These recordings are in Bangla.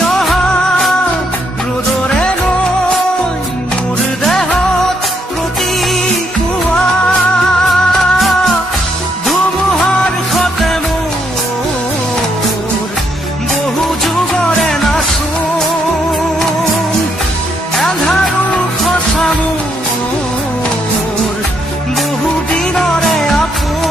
your heart.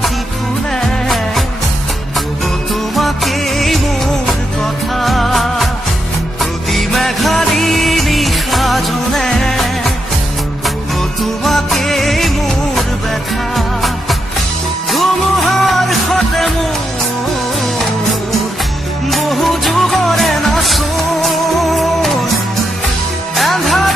party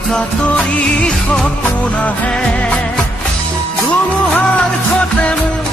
জোকাতৰি সপোন আহে ধুমুহাৰ খতে মোৰ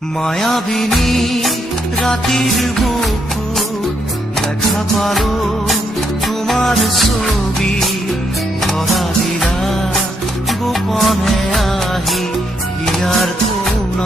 মায়াবিনী, রাতির বুক দেখা পারো তোমার ছবি, ধরা দিলা গোপনে আহি ইয়ার কোন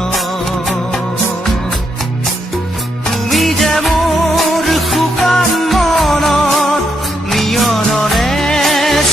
তুমি যে মোর শুকান মনত নিয়নৰে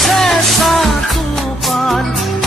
চেঁচা তোপান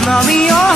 নামিয়